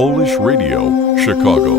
Polish Radio, Chicago.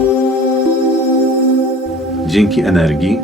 Dzięki energii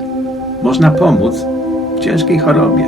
można pomóc w ciężkiej chorobie.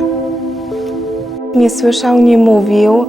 Nie słyszał, nie mówił.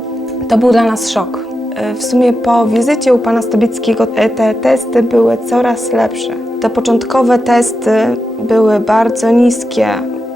To był dla nas szok. E, W sumie po wizycie u pana Stobieckiego e, te testy były coraz lepsze. Te początkowe testy były bardzo niskie.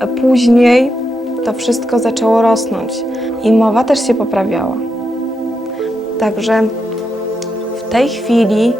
a Później to wszystko zaczęło rosnąć i mowa też się poprawiała. Także tej chwili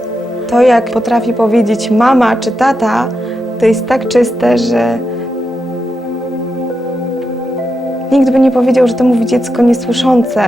to, jak potrafi powiedzieć mama czy tata, to jest tak czyste, że Nikt by nie powiedział, że to mówi dziecko niesłyszące.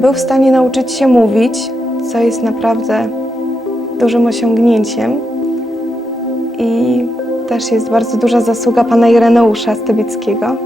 Był w stanie nauczyć się mówić, co jest naprawdę dużym osiągnięciem. I też jest bardzo duża zasługa pana Ireneusza Stobickiego.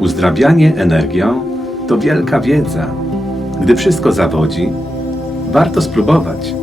Uzdrawianie energią to wielka wiedza. Gdy wszystko zawodzi, warto spróbować.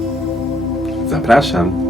Zapraszam.